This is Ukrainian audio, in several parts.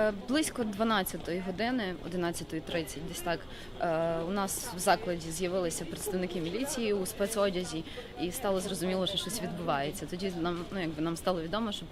Е, близько 12-ї години, 11.30, десь так, е, у нас в закладі з'явилися представники міліції у спецодязі, і стало зрозуміло, що щось відбувається. Тоді нам, ну якби нам стало відомо, що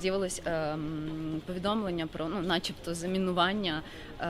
з'явилось е, м, повідомлення про ну, начебто, замінування е,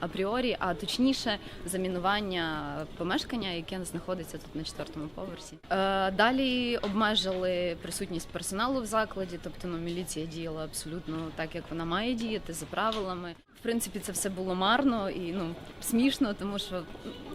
апріорі, а точніше замінування помешкання, яке знаходиться тут на четвертому поверсі. Е, далі обмежили присутність персоналу в закладі, тобто ну, міліція діяла абсолютно так, як вона має діяти за правилами. В принципі, це все було марно і ну смішно, тому що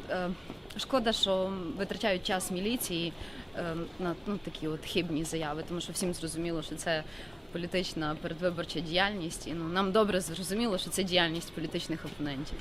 е, шкода, що витрачають час міліції е, на ну, такі от хибні заяви, тому що всім зрозуміло, що це політична передвиборча діяльність, і ну нам добре зрозуміло, що це діяльність політичних опонентів.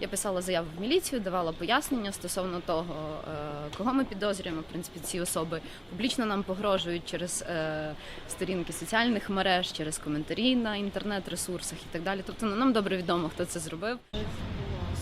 Я писала заяву в міліцію, давала пояснення стосовно того, е, кого ми підозрюємо. В принципі, ці особи публічно нам погрожують через е, сторінки соціальних мереж, через коментарі на інтернет-ресурсах і так далі. Тобто, ну нам добре відомо, хто це зробив.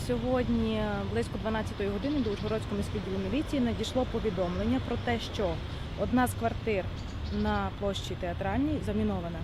Сьогодні близько 12-ї години до Ужгородського міськвідділу міліції надійшло повідомлення про те, що одна з квартир на площі театральній замінована.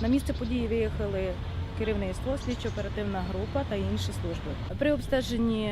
На місце події виїхали керівництво, слідчо-оперативна група та інші служби. При обстеженні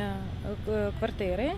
е, квартири е,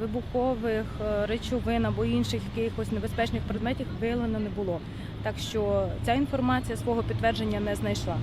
вибухових е, речовин або інших якихось небезпечних предметів виявлено не було. Так що ця інформація свого підтвердження не знайшла.